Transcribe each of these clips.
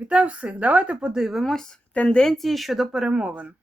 Вітаю всіх! Давайте подивимось тенденції щодо перемовин.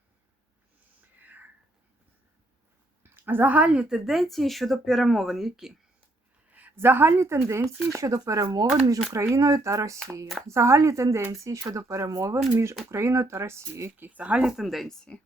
Загальні тенденції щодо перемовин які? Загальні тенденції щодо перемовин між Україною та Росією. Загальні тенденції щодо перемовин між Україною та Росією. Які? Загальні тенденції.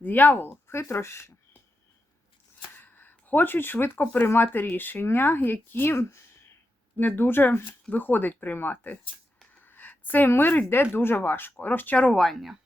Д'явол, хитрощі. Хочуть швидко приймати рішення, які не дуже виходить приймати. Цей мир йде дуже важко. Розчарування.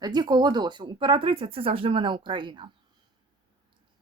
Тоді колодос. Імператриця це завжди мене Україна.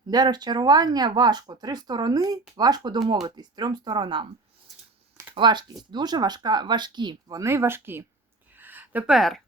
Де розчарування важко. Три сторони, важко домовитись трьом сторонам. Важкість. Дуже важка, важкі. Вони важкі. Тепер,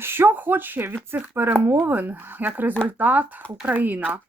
що хоче від цих перемовин як результат Україна?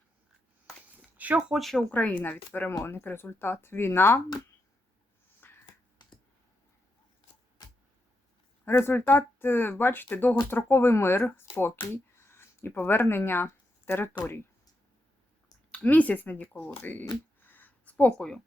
Що хоче Україна від перемовин як результат? Війна. Результат, е, бачите, довгостроковий мир, спокій і повернення територій. Місяць на колоди спокою.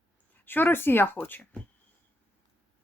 Що Росія хоче?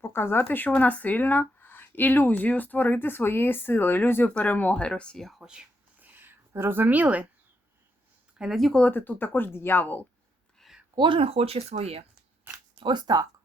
Показати, що вона сильна, ілюзію створити своєї сили, ілюзію перемоги Росія хоче. Зрозуміли? І на коли ти тут також дьявол. Кожен хоче своє. Ось так.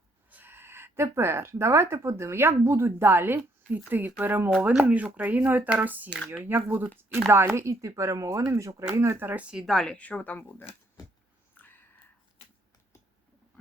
Тепер давайте подивимося, як будуть далі йти перемовини між Україною та Росією. Як будуть і далі йти перемовини між Україною та Росією. Далі, що там буде?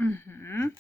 Угу.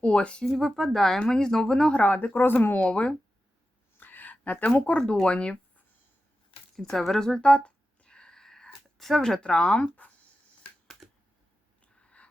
Осінь випадає. Мені знову виноградик, розмови на тему кордонів. Кінцевий результат. Це вже Трамп.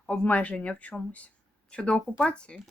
Обмеження в чомусь. Щодо окупації?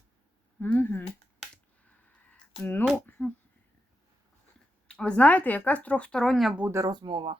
Угу. Ну, ви знаєте, якась трьохстороння буде розмова.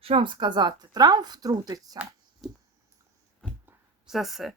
Що вам сказати? Трамп втрутиться. Це все.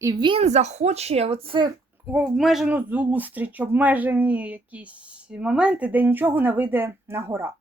І він захоче оце обмежену зустріч, обмежені якісь моменти, де нічого не вийде на гора.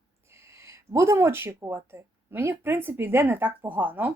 Будемо очікувати. Мені, в принципі, йде не так погано.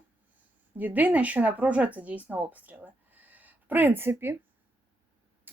Єдине, що напружує, це дійсно обстріли. В принципі,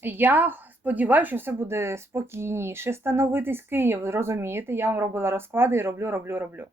я сподіваюся, що все буде спокійніше становитись Київ. Розумієте, я вам робила розклади і роблю, роблю, роблю.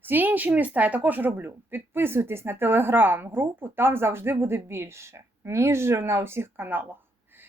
Всі інші міста я також роблю. Підписуйтесь на телеграм-групу, там завжди буде більше, ніж на усіх каналах.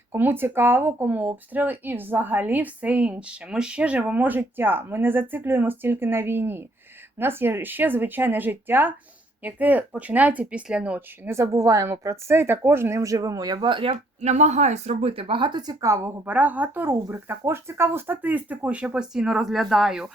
Кому цікаво, кому обстріли і взагалі все інше. Ми ще живемо життя, ми не зациклюємося тільки на війні. У нас є ще звичайне життя, яке починається після ночі. Не забуваємо про це і також ним живемо. Я, я намагаюсь робити багато цікавого, багато рубрик, також цікаву статистику ще постійно розглядаю,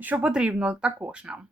що потрібно також нам.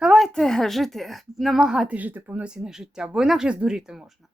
Давайте жити, намагатись жити повноцінне життя, бо інакше здуріти можна.